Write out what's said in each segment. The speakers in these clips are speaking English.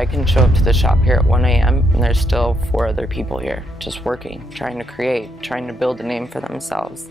I can show up to the shop here at 1 a.m. and there's still four other people here just working, trying to create, trying to build a name for themselves.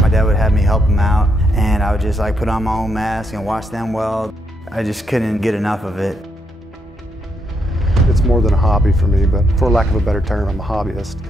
My dad would have me help him out and I would just like put on my own mask and watch them weld. I just couldn't get enough of it. It's more than a hobby for me, but for lack of a better term, I'm a hobbyist.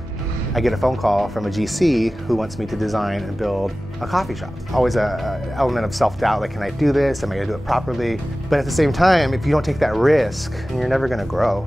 I get a phone call from a GC who wants me to design and build a coffee shop. Always a, a element of self-doubt, like can I do this? Am I gonna do it properly? But at the same time, if you don't take that risk, you're never gonna grow.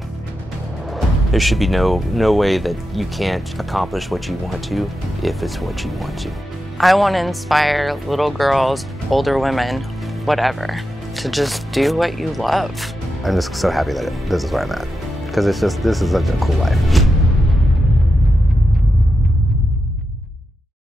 There should be no, no way that you can't accomplish what you want to if it's what you want to. I want to inspire little girls, older women, whatever, to just do what you love. I'm just so happy that it, this is where I'm at. Because it's just, this is such a cool life.